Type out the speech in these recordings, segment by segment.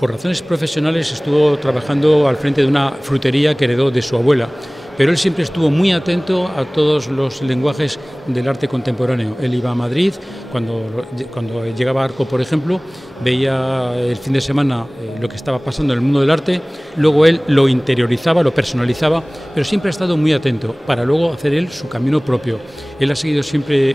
Por razones profesionales estuvo trabajando al frente de una frutería que heredó de su abuela pero él siempre estuvo muy atento a todos los lenguajes del arte contemporáneo. Él iba a Madrid, cuando, cuando llegaba a Arco, por ejemplo, veía el fin de semana eh, lo que estaba pasando en el mundo del arte, luego él lo interiorizaba, lo personalizaba, pero siempre ha estado muy atento para luego hacer él su camino propio. Él ha seguido siempre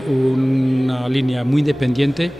una línea muy independiente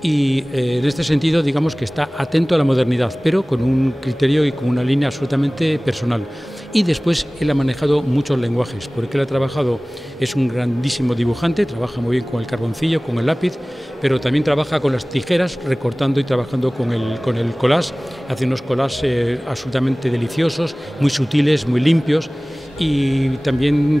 y eh, en este sentido digamos que está atento a la modernidad, pero con un criterio y con una línea absolutamente personal. Y después él ha manejado muchos lenguajes, porque él ha trabajado, es un grandísimo dibujante, trabaja muy bien con el carboncillo, con el lápiz, pero también trabaja con las tijeras, recortando y trabajando con el, con el collage, hace unos collages eh, absolutamente deliciosos, muy sutiles, muy limpios, y también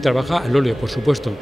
trabaja al óleo, por supuesto.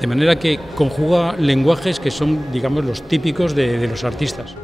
De manera que conjuga lenguajes que son, digamos, los típicos de, de los artistas.